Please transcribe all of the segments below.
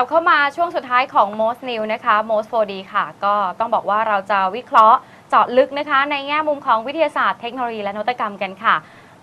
ลับเข้ามาช่วงสุดท้ายของ Most New นะคะ Most 4D ค่ะ ก็ต้องบอกว่าเราจะวิเคราะห์เจาะลึกนะคะ ในแง่มุมของวิทยาศาสตร์เทคโนโลยีและนวัตกรรมกันค่ะ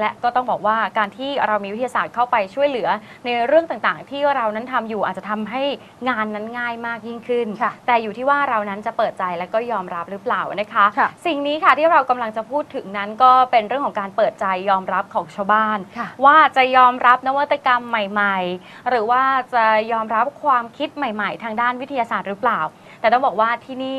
และก็ต้องบอกว่าการที่เรามีวิทยาศาสตร์เข้าไปช่วยเหลือ ในเรื่องต่างๆ ที่เรานั้นทำอยู่อาจจะทำให้งานนั้นง่ายมากยิ่งขึ้นค่ะแต่อยู่ที่ว่าเรานั้นจะเปิดใจและก็ยอมรับหรือเปล่านะคะค่ะสิ่งนี้ค่ะที่เรากำลังจะพูดถึงนั้นก็เป็นเรื่องของการเปิดใจยอมรับของชาวบ้านค่ะว่าจะยอมรับนวัตกรรมใหม่ ๆ หรือว่าจะยอมรับความคิดใหม่ ๆ ทางด้านวิทยาศาสตร์หรือเปล่า แต่ต้องบอกว่าที่นี่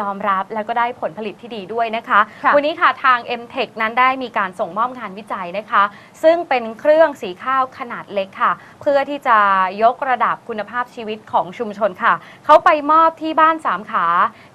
ยอมรับแล้วก็ได้ผลผลิตที่ดีด้วยนะคะ ค่ะวันนี้ค่ะทาง m t e c h นั้นได้มีการส่งมอบงานวิจัยนะคะ ซึ่งเป็นเครื่องสีข้าวขนาดเล็กค่ะ เพื่อที่จะยกระดับคุณภาพชีวิตของชุมชนค่ะ เขาไปมอบที่บ้านสามขา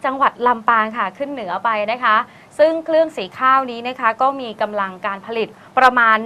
จังหวัดลำปางค่ะขึ้นเหนือไปนะคะ ซึ่งเครื่องสีข้าวนี้นะคะ ก็มีกำลังการผลิตประมาณ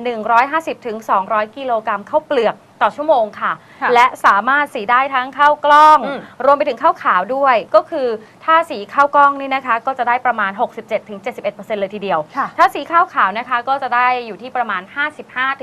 150-200 กิโลกรัมข้าวเปลือก ต่อชั่วโมงค่ะ ค่ะและสามารถสีได้ทั้งข้าวกล้อง อืม รวมไปถึงข้าวขาวด้วย ก็คือถ้าสีข้าวกล้องนี่นะคะ ก็จะได้ประมาณ 67-71%เลยทีเดียว ค่ะ ถ้าสีข้าวขาวนะคะก็จะได้อยู่ที่ประมาณ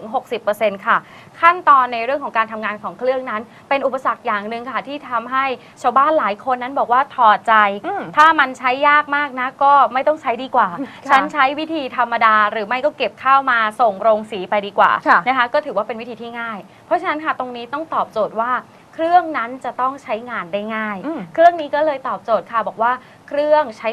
55-60%ค่ะ ขั้นตอนในเรื่องของการทำงานของเครื่องนั้น เป็นอุปสรรคอย่างหนึ่งค่ะ ที่ทำให้ชาวบ้านหลายคนนั้นบอกว่าถอดใจ อืมถ้ามันใช้ยากมากนะ ก็ไม่ต้องใช้ดีกว่า ค่ะฉันใช้วิธีธรรมดา หรือไม่ก็เก็บข้าวมาส่งโรงสีไปดีกว่าค่ะ นะคะ ก็ถือว่าเป็นวิธีที่ง่าย เพราะฉะนั้นค่ะตรงนี้ต้องตอบโจทย์ว่า เครื่องนั้นจะต้องใช้งานได้ง่าย อืม เครื่องนี้ก็เลยตอบโจทย์ค่ะบอกว่าเครื่องใช้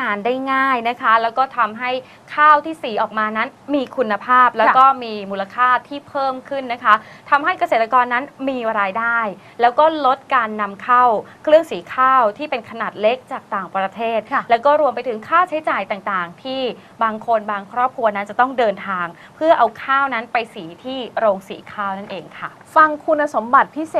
งานได้ง่ายนะคะ แล้วก็ทำให้ข้าวที่สีออกมานั้นมีคุณภาพแล้วก็มีมูลค่าที่เพิ่มขึ้นนะคะทำให้เกษตรกรนั้นมีรายได้ แล้วก็ลดการนำเข้า เครื่องสีข้าวที่เป็นขนาดเล็กจากต่างประเทศ ค่ะ แล้วก็รวมไปถึงค่าใช้จ่ายต่างๆ ที่บางคนบางครอบครัวนั้นจะต้องเดินทาง เพื่อเอาข้าวนั้นไปสีที่โรงสีข้าวนั่นเองค่ะ ฟังคุณสมบัติพิเศ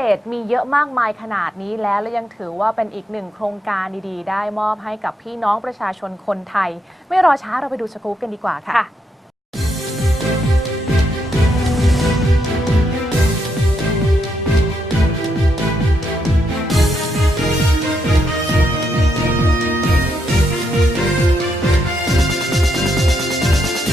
ษมีเยอะมากมายขนาดนี้แล้วและยังถือว่าเป็นอีกหนึ่งโครงการดีๆ ได้มอบให้กับพี่น้องประชาชนคนไทย ไม่รอช้าเราไปดูสกู๊ปกันดีกว่าค่ะค่ะ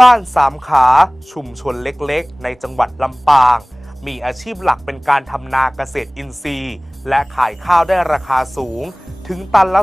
บ้านสามขาชุมชนเล็กๆ ในจังหวัดลำปาง มีอาชีพหลักเป็นการทำนาเกษตรอินทรีย์ และขายข้าวได้ราคาสูง ถึงตันละ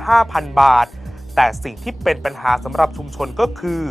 25,000 บาท แต่สิ่งที่เป็นปัญหาสำหรับชุมชนก็คือ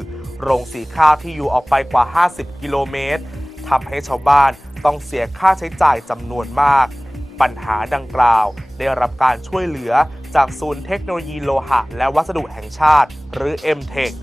โรงสีข้าวที่อยู่ออกไปกว่า 50 กิโลเมตรทำให้ชาวบ้านต้องเสียค่าใช้จ่ายจำนวนมาก ปัญหาดังกล่าว ได้รับการช่วยเหลือจากศูนย์เทคโนโลยีโลหะ และวัสดุแห่งชาติ หรือ m t e c h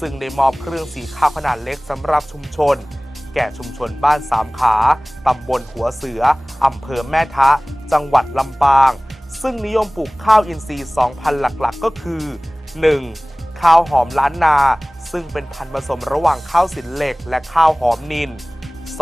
ซึ่งได้มอบเครื่องสีข้าวขนาดเล็กสำหรับชุมชน ก่ชุมชนบ้านสามขาตำบลหัวเสืออำเภอแม่ทะ จังหวัดลำปาง ซึ่งนิยมปลูกข้าวอินทรีย์2พันธุ์หลักๆ ก็คือ 1. ข้าวหอมล้านนา ซึ่งเป็นพันธุ์ผสมระหว่างข้าวสินเหล็กและข้าวหอมนิน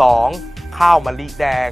2. ข้าวมะลิแดง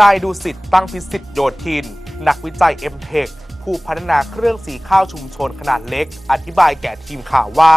นายดูสิทธิ์ตั้งพิสิทธิ์โยธิน นักวิจัย m t e c h ผู้พัฒนาเครื่องสีข้าวชุมชนขนาดเล็ก อธิบายแก่ทีมข่าวว่า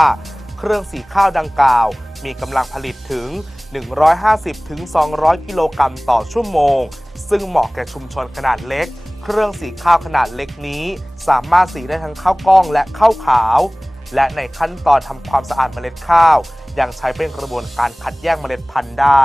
เครื่องสีข้าวดังกล่าว มีกำลังผลิตถึง 150-200 กิโลกรัมต่อชั่วโมง ซึ่งเหมาะแก่ชุมชนขนาดเล็ก เครื่องสีข้าวขนาดเล็กนี้ สามารถสีได้ทั้งข้าวกล้องและข้าวขาว และในขั้นตอนทำความสะอาดเมล็ดข้าว ยังใช้เป็นกระบวนการคัดแยกเมล็ดพันธุ์ได้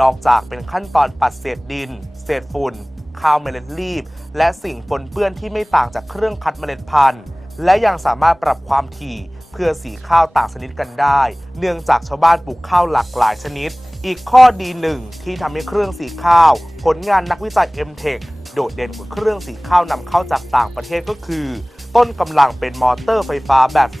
นอกจากเป็นขั้นตอนปัดเศษดิน เศษฝุ่นข้าวเมล็ดรีบ และสิ่งปนเปื้อนที่ไม่ต่างจากเครื่องคัดเมล็ดพันธุ์ และยังสามารถปรับความถี่ เพื่อสีข้าวต่างชนิดกันได้ เนื่องจากชาวบ้านปลูกข้าวหลากหลายชนิด อีกข้อดีหนึ่งที่ทำให้เครื่องสีข้าว ผลงานนักวิจัย m t e c h โดดเด่นกว่าเครื่องสีข้าวนำเข้าจากต่างประเทศก็คือ ต้นกำลังเป็นมอเตอร์ไฟฟ้าแบบเฟ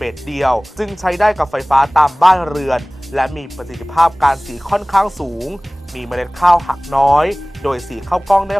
สเดียว จึงใช้ได้กับไฟฟ้าตามบ้านเรือน และมีประสิทธิภาพการสีค่อนข้างสูง มีเมล็ดข้าวหักน้อย โดยสีข้าวกล้องได้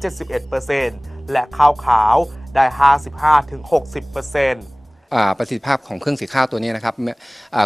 67-71%และข้าวขาวได้ 55-60%อ่า ประสิทธิภาพของเครื่องสีข้าวตัวนี้นะครับ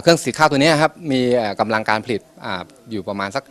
เครื่องสีข้าวตัวนี้ครับมีเอ่อกำลังการผลิตออยู่ประมาณสัก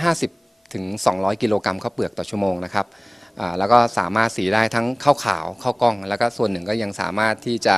150 ถึง 200 กิโลกรัมข้าวเปลือกต่อชั่วโมงนะครับแล้วก็สามารถสีได้ทั้งข้าวขาวข้าวกล้อง แล้วก็ส่วนหนึ่งก็ยังสามารถที่จะ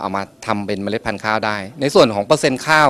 เอามาทำเป็นเมล็ดพันธุ์ข้าวได้ ในส่วนของเปอร์เซ็นต์ข้าว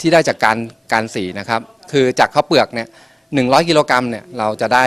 ที่ได้จากการการสีนะครับ คือจากข้าวเปลือกเนี่ย100กิโลกรัมเนี่ยเราจะได้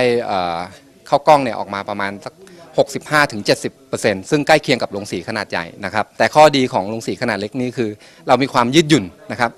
ข้าวกล้องเนี่ยออกมาประมาณสัก 65-70%ซึ่งใกล้เคียงกับโรงสีขนาดใหญ่นะครับ แต่ข้อดีของโรงสีขนาดเล็กนี้คือ เรามีความยืดหยุ่นนะครับ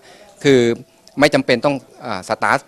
คือไม่จำเป็นต้องอสตาร์ท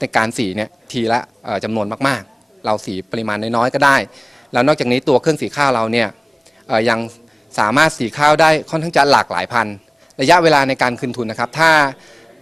ในการสีเนี่ยทีละจำนวนมากๆ เราสีปริมาณน้อยๆก็ได้ แล้วนอกจากนี้ตัวเครื่องสีข้าวเราเนี่ยยังสามารถสีข้าวได้ค่อนข้างจะหลากหลายพัน ระยะเวลาในการคืนทุนนะครับ ถ้า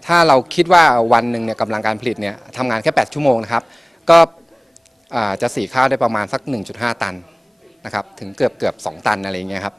ถ้าเราคิดว่าวันหนึ่งเนี่ยกำลังการผลิตเนี่ยทำงานแค่ 8 ชั่วโมงนะครับ ก็จะสีข้าวได้ประมาณสัก 1.5 ตัน นะครับถึงเกือบเกือบ2ตันอะไรเงี้ยครับ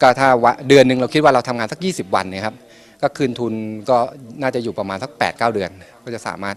ก็ถ้าเดือนหนึ่งเราคิดว่าเราทำงานสัก 20 วันเนี่ยครับก็คืนทุนก็น่าจะอยู่ประมาณสัก8-9 เดือน ก็จะสามารถ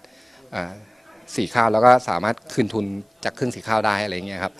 สีข้าวแล้วก็สามารถคืนทุนจากเครื่องสีข้าวได้อะไรเงี้ยครับ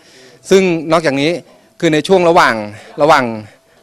ซึ่งนอกจากนี้คือในช่วงระหว่างระหว่าง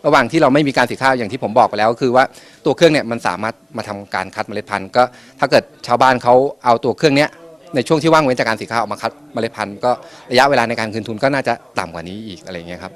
ระหว่างที่เราไม่มีการสีข้าวอย่างที่ผมบอกไปแล้วก็คือว่าตัวเครื่องเนี่ยมันสามารถมาทำการคัดเมล็ดพันธุ์ก็ถ้าเกิดชาวบ้านเขาเอาตัวเครื่องเนี้ย ในช่วงที่ว่างเว้นจากการสีข้าวออกมาคัดเมล็ดพันธุ์ก็ระยะเวลาในการคืนทุนก็น่าจะต่ำกว่านี้อีกอะไรเงี้ยครับ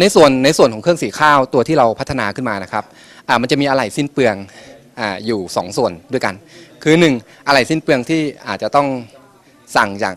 ในส่วนในส่วนของเครื่องสีข้าวตัวที่เราพัฒนาขึ้นมานะครับมันจะมีอะไหล่สิ้นเปลืองออยู่สองส่วนด้วยกัน คือหนึ่งอะไหล่สิ้นเปลืองที่อาจจะต้องสั่งจาก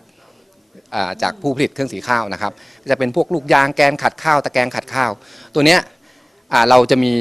จากผู้ผลิตเครื่องสีข้าวนะครับก็จะเป็นพวกลูกยางแกนขัดข้าวตะแกรงขัดข้าว ตัวเนี้ยเราจะมี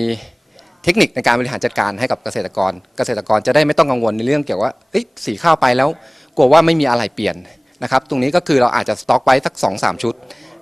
เทคนิคในการบริหารจัดการให้กับเกษตรกร เกษตรกรจะได้ไม่ต้องกังวลในเรื่องเกี่ยวว่าสีข้าวไปแล้ว กลัวว่าไม่มีอะไรเปลี่ยนนะครับตรงนี้ก็คือเราอาจจะสต็อกไว้สัก2อสชุด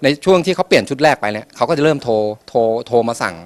ในช่วงที่เขาเปลี่ยนชุดแรกไปเนี่ยเขาก็จะเริ่มโทรโทรโทรมาสั่ง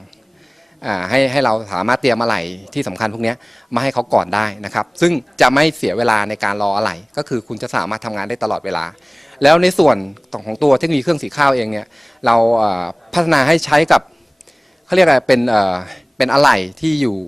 ให้ให้เราสามารถเตรียมอะไหล่ที่สำคัญพวกเนี้ยมาให้เขาก่อนได้นะครับ ซึ่งจะไม่เสียเวลาในการรออะไหล่ก็คือคุณจะสามารถทำงานได้ตลอดเวลา แล้วในส่วนของตัวเทคโนโลยีเครื่องสีข้าวเองเนี่ยเราพัฒนาให้ใช้กับเขาเรียกอะไรเป็นเอ่อเป็นอะไหล่ที่อยู่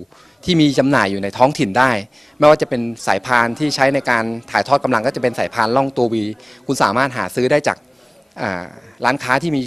ที่มีจำหน่ายอยู่ในท้องถิ่นได้ ไม่ว่าจะเป็นสายพานที่ใช้ในการถ่ายทอดกำลังก็จะเป็นสายพานล่องตัววี คุณสามารถหาซื้อได้จากอ่าร้านค้าที่มี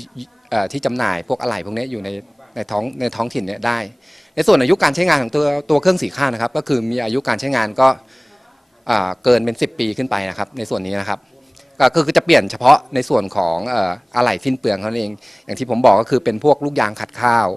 เอ่อที่จำหน่ายพวกอะไหล่พวกนี้อยู่ในในท้องในท้องถิ่นเนี่ยได้ ในส่วนอายุการใช้งานของตัวตัวเครื่องสีข้าวนะครับ ก็คือมีอายุการใช้งานก็อ่าเกินเป็น 10 ปีขึ้นไปนะครับ ในส่วนนี้นะครับ ก็ก็คือจะเปลี่ยนเฉพาะในส่วนของเอ่ออะไหล่สิ้นเปลืองเท่านั้นเอง อย่างที่ผมบอกก็คือเป็นพวกลูกยางขัดข้าว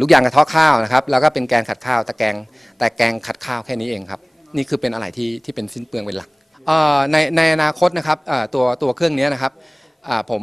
ลูกยางกระเทาะข้าวนะครับแล้วก็เป็นแกนขัดข้าวตะแกรงแต่แกงขัดข้าวแค่นี้เองครับนี่คือเป็นอะไหล่ที่ที่เป็นสิ้นเปลืองเป็นหลักในในอนาคตนะครับตัวตัวเครื่องนี้นะครับผม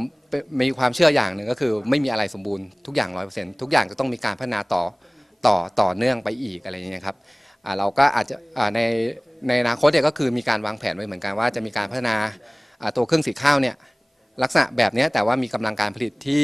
มีความเชื่ออย่างหนึ่งก็คือไม่มีอะไรสมบูรณ์ทุกอย่างร้อยเปอร์เซ็นต์ทุกอย่างจะต้องมีการพัฒนาต่อต่อต่อเนื่องไปอีกอะไรอย่างเงี้ครับเราก็อาจจะในในอนาคตเนี่ยก็คือมีการวางแผนไว้เหมือนกันว่าจะมีการพัฒนาตัวเครื่องสีข้าวเนี่ยลักษณะแบบนี้แต่ว่ามีกำลังการผลิตที่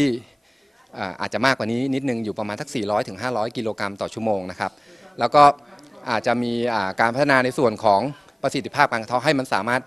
อาจจะมากกว่านี้นิดนึงอยู่ประมาณทัก 400ถึง500 กิโลกรัมต่อชั่วโมงนะครับ แล้วก็อาจจะมีการพัฒนาในส่วนของประสิทธิภาพการกระเทาะให้มันสามารถ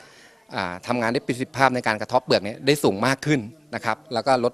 อ่าทำงานได้ประสิทธิภาพในการกระทาะเปลือกนี่ยได้สูงมากขึ้นนะครับ แล้วก็ลด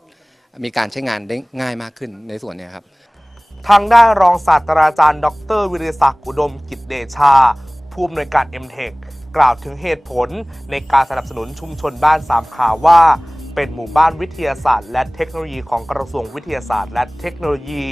มีการใช้งานได้ง่ายมากขึ้นในส่วนนี้ครับ ทางด้านรองศาสตราจารย์ ดร วิริศักดิ์อุดมกิจเดชา ผู้อำนวยการ m t e c h กล่าวถึงเหตุผลในการสนับสนุนชุมชนบ้านสามขาว่า เป็นหมู่บ้านวิทยาศาสตร์ และเทคโนโลยีของกระทรวงวิทยาศาสตร์ และเทคโนโลยี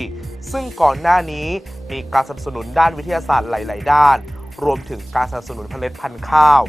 ซึ่งก่อนหน้านี้มีการสนับสนุนด้านวิทยาศาสตร์หลาย ๆ ด้าน รวมถึงการสนับสนุนเมล็ดพันธุ์ข้าว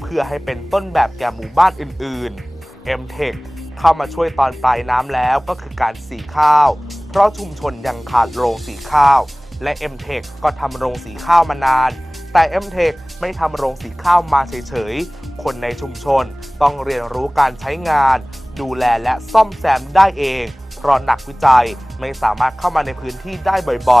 เพื่อให้เป็นต้นแบบแก่หมู่บ้านอื่น ๆ m t e c h เข้ามาช่วยตอนปลายน้ำแล้วก็คือการสีข้าว เพราะชุมชนยังขาดโรงสีข้าว และ m t e c h ก็ทำโรงสีข้าวมานาน แต่ m t e c h ไม่ทำโรงสีข้าวมาเฉย ๆ คนในชุมชนต้องเรียนรู้การใช้งาน ดูแลและซ่อมแซมได้เอง เพราะนักวิจัยไม่สามารถเข้ามาในพื้นที่ได้บ่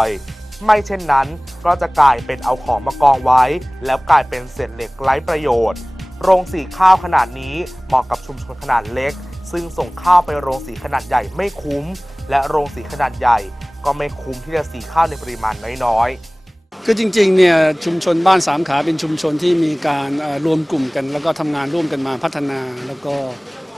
อยๆ ไม่เช่นนั้นก็จะกลายเป็นเอาของมากองไว้ แล้วกลายเป็นเศษเหล็กไร้ประโยชน์ โรงสีข้าวขนาดนี้เหมาะกับชุมชนขนาดเล็ก ซึ่งส่งข้าวไปโรงสีขนาดใหญ่ไม่คุ้ม และโรงสีขนาดใหญ่ ก็ไม่คุ้มที่จะสีข้าวในปริมาณน้อยๆคือจริงๆเนี่ยชุมชนบ้านสามขาเป็นชุมชนที่มีการรวมกลุ่มกัน แล้วก็ทำงานร่วมกันมาพัฒนา แล้วก็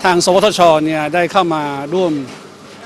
ทาง สวทชเนี่ยได้เข้ามาร่วม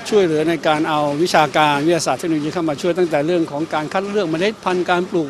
ช่วยเหลือในการเอาวิชาการวิทยาศาสตร์เทคโนโลยีเข้ามาช่วยตั้งแต่เรื่องของการคัดเลือกเมล็ดพันธุ์การปลูก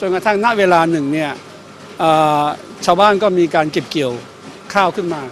จนกระทั่งณเวลาหนึ่งเนี่ยชาวบ้านก็มีการเก็บเกี่ยวข้าวขึ้นมา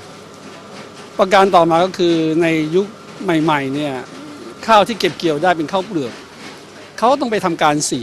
ประการต่อมาก็คือในยุคใหม่ๆเนี่ยข้าวที่เก็บเกี่ยวได้เป็นข้าวเปลือกเขาต้องไปทำการสี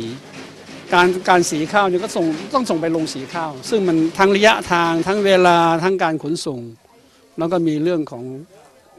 การการสีข้าวเนี่ยก็ส่งต้องส่งไปลงสีข้าว ซึ่งมันทั้งระยะทางทั้งเวลาทั้งการขนส่ง แล้วก็มีเรื่องของ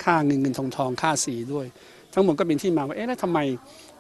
ค่าเงินเงินทองทองค่าสีด้วย ทั้งหมดก็เป็นที่มาว่าเอ๊ะแล้วทำไม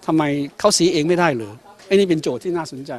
ทำไมเขาสีเองไม่ได้หรือไอ้นี่เป็นโจทย์ที่น่าสนใจ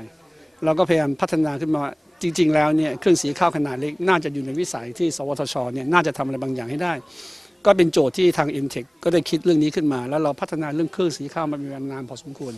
เราก็พยายามพัฒนาขึ้นมาจริง ๆ แล้วเนี่ยเครื่องสีข้าวขนาดเล็กน่าจะอยู่ในวิสัยที่ สวทชเนี่ยน่าจะทำอะไรบางอย่างให้ได้ ก็เป็นโจทย์ที่ทาง m t e c h ก็ได้คิดเรื่องนี้ขึ้นมา แล้วเราพัฒนาเรื่องเครื่องสีข้าวมาเป็นเวลานานพอสมควร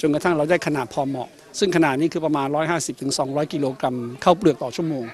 จนกระทั่งเราได้ขนาดพอเหมาะ ซึ่งขนาดนี้คือประมาณ 150-200ถึง200กิโลกรัมข้าวเปลือกต่อชั่วโมง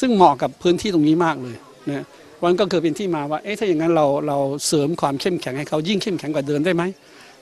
ซึ่งเหมาะกับพื้นที่ตรงนี้มากเลยนะ วันก็เกิดเป็นที่มาว่าเอ๊ะถ้าอย่างนั้นเราเราเสริมความเข้มแข็งให้เขายิ่งเข้มแข็งกว่าเดิมได้ไหม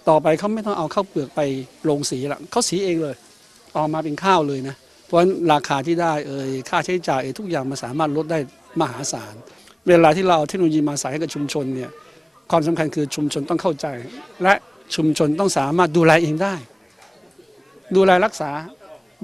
ต่อไปเขาไม่ต้องเอาข้าวเปลือกไปลงสีละเขาสีเองเลยออกมาเป็นข้าวเลยนะเพราะฉะนั้นราคาที่ได้เอ่ยค่าใช้จ่ายเอ่ยทุกอย่างมันสามารถลดได้มหาศาลเวลาที่เราเอาเทคโนโลยีมาใส่ให้กับชุมชนเนี่ยความสำคัญคือชุมชนต้องเข้าใจ และชุมชนต้องสามารถดูแลเองได้ ดูแลรักษา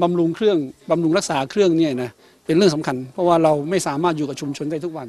บำรุงเครื่องบำรุงรักษาเครื่องเนี่ยนะเป็นเรื่องสำคัญ เพราะว่าเราไม่สามารถอยู่กับชุมชนได้ทุกวัน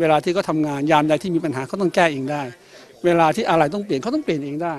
เวลาที่เขาทำงานยามใดที่มีปัญหาเขาต้องแก้เองได้ เวลาที่อะไรต้องเปลี่ยนเขาต้องเปลี่ยนเองได้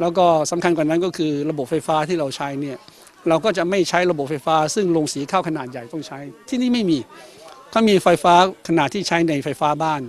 แล้วก็สำคัญกว่านั้นก็คือระบบไฟฟ้าที่เราใช้เนี่ยเราก็จะไม่ใช้ระบบไฟฟ้า ซึ่งโรงสีข้าวขนาดใหญ่ต้องใช้ ที่นี่ไม่มีเขามีไฟฟ้าขนาดที่ใช้ในไฟฟ้าบ้าน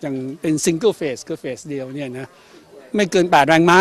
อย่างเป็นซิงเกิลเฟสคือเฟสเดียวเนี่ยนะไม่เกิน 8 แรงม้า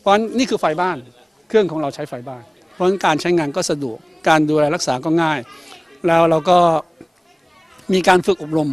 เพราะนี่คือไฟบ้าน เครื่องของเราใช้ไฟบ้าน เพราะงั้นการใช้งานก็สะดวก การดูแลรักษาก็ง่าย แล้วเราก็มีการฝึกอบรม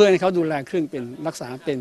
พื่อให้เขาดูแลเครื่องเป็นรักษาเป็น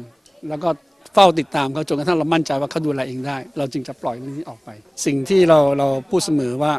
แล้วก็เฝ้าติดตามเขาจนกระทั่งเรามั่นใจว่าเขาดูแลเองได้ เราจึงจะปล่อยเรื่องนี้ออกไป สิ่งที่เราเราพูดเสมอว่า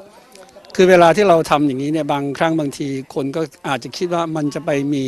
คือเวลาที่เราทำอย่างนี้เนี่ยบางครั้งบางทีคนก็อาจจะคิดว่ามันจะไปมี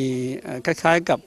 คล้าย ๆกับ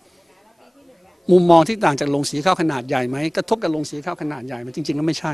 มุมมองที่ต่างจากโรงสีข้าวขนาดใหญ่ไหมกระทบกับโรงสีข้าวขนาดใหญ่ไหมจริงๆแล้วไม่ใช่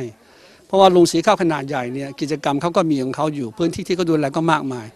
เพราะว่าโรงสีข้าวขนาดใหญ่เนี่ยกิจกรรมเขาก็มีของเขาอยู่พื้นที่ที่เขาดูแลก็มากมาย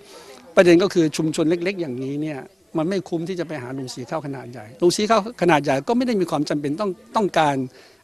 ประเด็นก็คือชุมชนเล็ก ๆ อย่างนี้เนี่ย มันไม่คุ้มที่จะไปหาโรงสีข้าวขนาดใหญ่โรงสีข้าวขนาดใหญ่ก็ไม่ได้มีความจำเป็นต้องต้องการ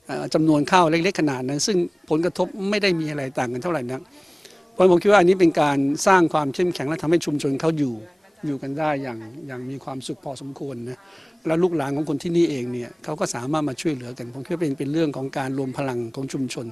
เอ่อจำนวนข้าวเล็กๆขนาดนั้น ซึ่งผลกระทบไม่ได้มีอะไรต่างกันเท่าไหร่นักเพราะผมคิดว่าอันนี้เป็นการสร้างความเข้มแข็งและทำให้ชุมชนเขาอยู่อยู่กันได้อย่างอย่างมีความสุขพอสมควรนะแล้วลูกหลานของคนที่นี่เองเนี่ยเขาก็สามารถมาช่วยเหลือกันผมคิดว่าเป็นเป็นเรื่องของการรวมพลังของชุมชน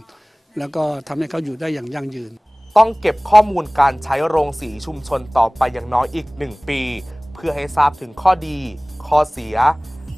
แล้วก็ทำให้เขาอยู่ได้อย่างยั่งยืน ต้องเก็บข้อมูลการใช้โรงสีชุมชนต่อไปอย่างน้อยอีก 1 ปี เพื่อให้ทราบถึงข้อดี ข้อเสีย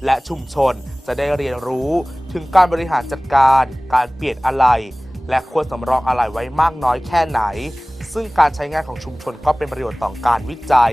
และชุมชนจะได้เรียนรู้ถึงการบริหารจัดการ การเปลี่ยนอะไหล่และควรสำรองอะไหล่ไว้มากน้อยแค่ไหน ซึ่งการใช้งานของชุมชนก็เป็นประโยชน์ต่อการวิจัย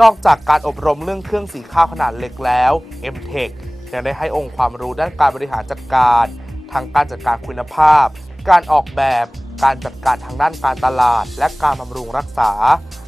นอกจากการอบรมเรื่องเครื่องสีข้าวขนาดเล็กแล้ว m t e c h ยังได้ให้องค์ความรู้ด้านการบริหารจัดการทั้งการจัดการคุณภาพ การออกแบบ การจัดการทางด้านการตลาด และการบำรุงรักษา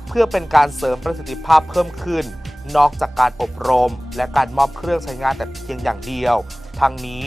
เพื่อเป็นการเสริมประสิทธิภาพเพิ่มขึ้น นอกจากการอบรม และการมอบเครื่องใช้งานแต่เพียงอย่างเดียว ทั้งนี้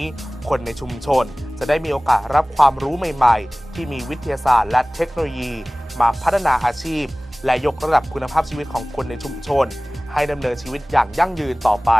คนในชุมชนจะได้มีโอกาสรับความรู้ใหม่ ๆ ที่มีวิทยาศาสตร์และเทคโนโลยี มาพัฒนาอาชีพ และยกระดับคุณภาพชีวิตของคนในชุมชน ให้ดำเนินชีวิตอย่างยั่งยืนต่อไป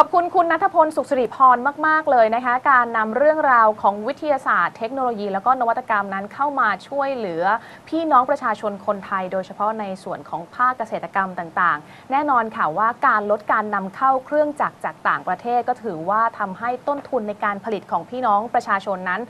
ขอบคุณคุณนัทพลสุขสิริพรมาก ๆ เลยนะคะ การนำเรื่องราวของวิทยาศาสตร์ เทคโนโลยี แล้วก็นวัตกรรมนั้นเข้ามาช่วยเหลือ พี่น้องประชาชนคนไทย โดยเฉพาะในส่วนของภาคเกษตรกรรมต่างๆ แน่นอนค่ะว่าการลดการนำเข้าเครื่องจักรจากต่างประเทศก็ถือว่าทำให้ต้นทุนในการผลิตของพี่น้องประชาชนนั้น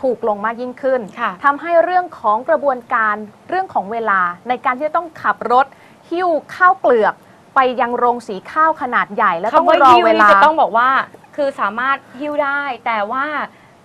ถูกลงมากยิ่งขึ้น ค่ะ ทำให้เรื่องของกระบวนการเรื่องของเวลาในการที่จะต้องขับรถ หิ้วข้าวเปลือก ไปยังโรงสีข้าวขนาดใหญ่แล้วต้องคำว่ารอหิ้วเวนี่ลาจะต้องบอกว่าคือสามารถหิ้วได้ แต่ว่า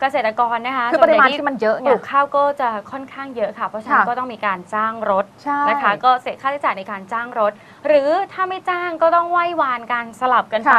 เกษตรกรนะคะคือปริมาณที่มันเยอะปไงลูกข้าวก็จะค่อนข้างเยอะค่ะ เพราะฉะนั้นค่ะ ก็ต้องมีการจ้างรถใช่นะคะ ก็เสียค่าใช้จ่ายในการจ้างรถ หรือถ้าไม่จ้างก็ต้องไหว้วานการสลับกันไป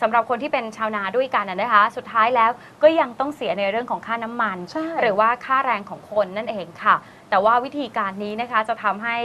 สำหรับคนที่เป็นชาวนาด้วยกันนะนะคะ สุดท้ายแล้วก็ยังต้องเสียในเรื่องของค่าน้ำมัน ใช่ หรือว่าค่าแรงของคนนั่นเองค่ะ แต่ว่าวิธีการนี้นะคะจะทำให้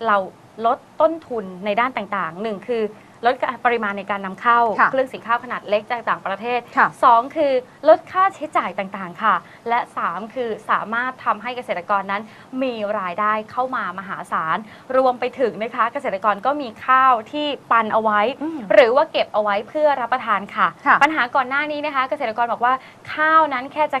เรา ลดต้นทุนในด้านต่างๆหนึ่งคือลดปริมาณในการนำเข้าค่ะเครื่องสีข้าวขนาดเล็กจากต่างประเทศค่ะสองคือลดค่าใช้จ่ายต่างๆค่ะ และ 3 คือสามารถทำให้เกษตรกรนั้นมีรายได้เข้ามามหาศาล รวมไปถึงนะคะเกษตรกรก็มีข้าวที่ปันเอาไว้อืมหรือว่าเก็บเอาไว้เพื่อรับประทานค่ะค่ะ ปัญหาก่อนหน้านี้นะคะ เกษตรกรบอกว่าข้าวนั้นแค่จะ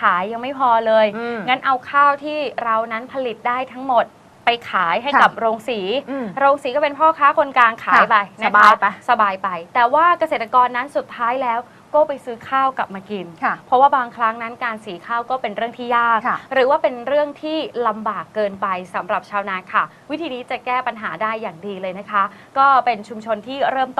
ขายยังไม่พอเลยอืมงั้นเอาข้าวที่เรานั้นผลิตได้ทั้งหมด ไปขายให้ค่ะกับโรงสี อืมโรงสีก็เป็นพ่อค้าคนกลางขายค่ะไปนะคะสบายไป สบายไป แต่ว่าเกษตรกรนั้นสุดท้ายแล้ว ก็ไปซื้อข้าวกลับมากิน ค่ะเพราะว่าบางครั้งนั้นการสีข้าวก็เป็นเรื่องที่ยาก ค่ะ หรือว่าเป็นเรื่องที่ลำบากเกินไปสำหรับชาวนาค่ะ วิธีนี้จะแก้ปัญหาได้อย่างดีเลยนะคะ ก็เป็นชุมชนที่เริ่ม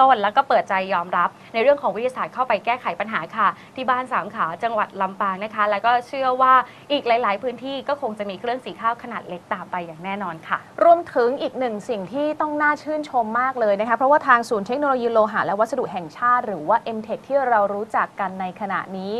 ต้นแล้วก็เปิดใจยอมรับ ในเรื่องของวิทยาศาสตร์เข้าไปแก้ไขปัญหาค่ะ ที่บ้านสามขาจังหวัดลำปางนะคะ แล้วก็เชื่อว่าอีกหลาย ๆ พื้นที่ก็คงจะมีเครื่องสีข้าวขนาดเล็กตามไปอย่างแน่นอนค่ะ รวมถึงอีกหนึ่งสิ่งที่ต้องน่าชื่นชมมากเลยนะคะ เพราะว่าทางศูนย์เทคโนโลยีโลหะและวัสดุแห่งชาติ หรือว่า m t e c h ที่เรารู้รู้จักกันในขณะนี้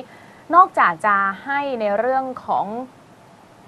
นอกจากจะให้ในเรื่องของ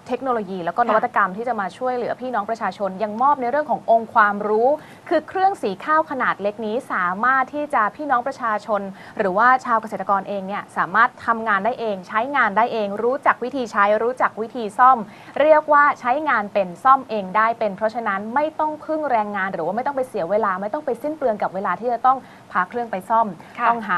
เทคโนโลยีแล้วก็นวัตกรรมที่จะมาช่วยเหลือพี่น้องประชาชน ยังมอบในเรื่องขององค์ความรู้ คือเครื่องสีข้าวขนาดเล็กนี้สามารถที่จะพี่น้องประชาชน หรือว่าชาวเกษตรกรเองเนี่ยสามารถทำงานได้เอง ใช้งานได้เอง รู้จักวิธีใช้ รู้จักวิธีซ่อม เรียกว่าใช้งานเป็นซ่อมเองได้เป็น เพราะฉะนั้นไม่ต้องพึ่งแรงงาน หรือว่าไม่ต้องไปเสียเวลา ไม่ต้องไปสิ้นเปลืองกับเวลาที่จะต้องพาเครื่องไปซ่อมค่ะต้องหา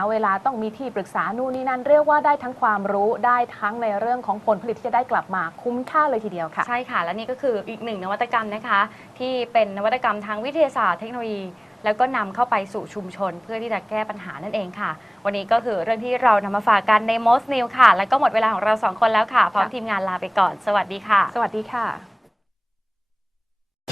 เวลาต้องมีที่ปรึกษานู่นนี่นั่นเรียกว่าได้ทั้งความรู้ได้ทั้งในเรื่องของผลผลิตที่จะได้กลับมาคุ้มค่าเลยทีเดียวค่ะ ใช่ค่ะ และนี่ก็คืออีกหนึ่งนวัตกรรมนะคะ ที่เป็นนวัตกรรมทางวิทยาศาสตร์เทคโนโลยี แล้วก็นำเข้าไปสู่ชุมชน เพื่อที่จะแก้ปัญหานั่นเองค่ะ วันนี้ก็คือเรื่องที่เรานำมาฝากกันใน Most New ค่ะ แล้วก็หมดเวลาของเราสองคนแล้วค่ะพร้อมทีมงานลาไปก่อน สวัสดีค่ะ สวัสดีค่ะ